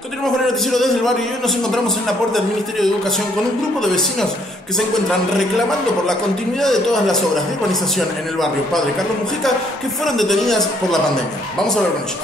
Continuamos con el noticiero desde el barrio y hoy nos encontramos en la puerta del Ministerio de Educación con un grupo de vecinos que se encuentran reclamando por la continuidad de todas las obras de urbanización en el barrio Padre Carlos Mujica que fueron detenidas por la pandemia. Vamos a hablar con ellos.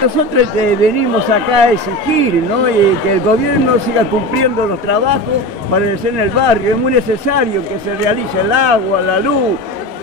Nosotros eh, venimos acá a exigir ¿no? y que el gobierno siga cumpliendo los trabajos para hacer en el barrio. Es muy necesario que se realice el agua, la luz,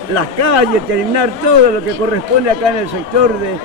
las calles, terminar todo lo que corresponde acá en el sector de,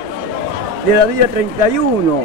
de la Villa 31.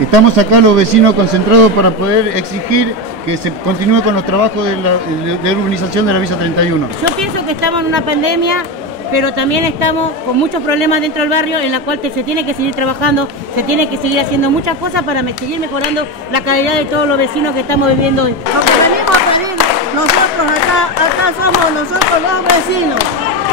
Estamos acá los vecinos concentrados para poder exigir que se continúe con los trabajos de la, de urbanización de la Villa 31. Yo pienso que estamos en una pandemia pero también estamos con muchos problemas dentro del barrio en la cual se tiene que seguir trabajando, se tiene que seguir haciendo muchas cosas para seguir mejorando la calidad de todos los vecinos que estamos viviendo hoy. Lo que venimos a pedir nosotros acá, acá somos nosotros los vecinos.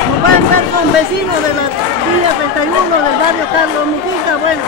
Nos pueden ver con vecinos de la Villa 31 del barrio Carlos Mujica. Bueno,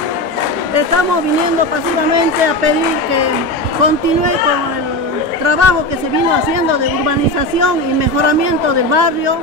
estamos viniendo pasivamente a pedir que continúe con el trabajo que se vino haciendo de urbanización y mejoramiento del barrio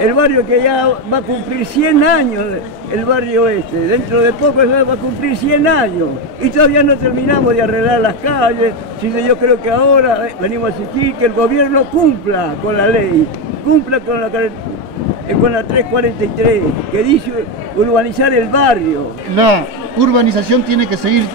el barrio que ya va a cumplir 100 años, el barrio este, dentro de poco va a cumplir 100 años. Y todavía no terminamos de arreglar las calles, sino yo creo que ahora eh, venimos a exigir que el gobierno cumpla con la ley, cumpla con la, eh, con la 343, que dice urbanizar el barrio. La urbanización tiene que seguir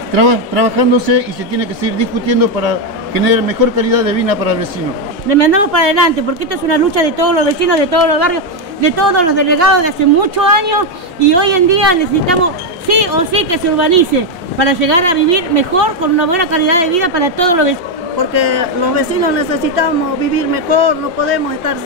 trabajándose y se tiene que seguir discutiendo para generar mejor calidad de vida para el vecino. Le mandamos para adelante porque esta es una lucha de todos los vecinos, de todos los barrios, de todos los delegados de hace muchos años y hoy en día necesitamos sí o sí que se urbanice para llegar a vivir mejor con una buena calidad de vida para todos los vecinos. Porque los vecinos necesitamos vivir mejor, no podemos estar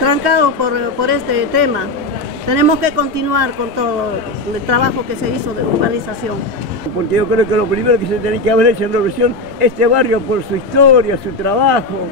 trancados por, por este tema. Tenemos que continuar con todo el trabajo que se hizo de urbanización. Porque yo creo que lo primero que se tiene que haber hecho en Revolución, este barrio por su historia, su trabajo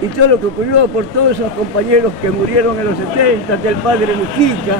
y todo lo que ocurrió por todos esos compañeros que murieron en los 70 del padre Mujica,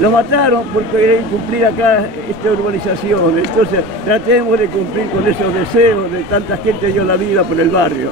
lo mataron porque querían cumplir acá esta urbanización. Entonces tratemos de cumplir con esos deseos de tanta gente que dio la vida por el barrio.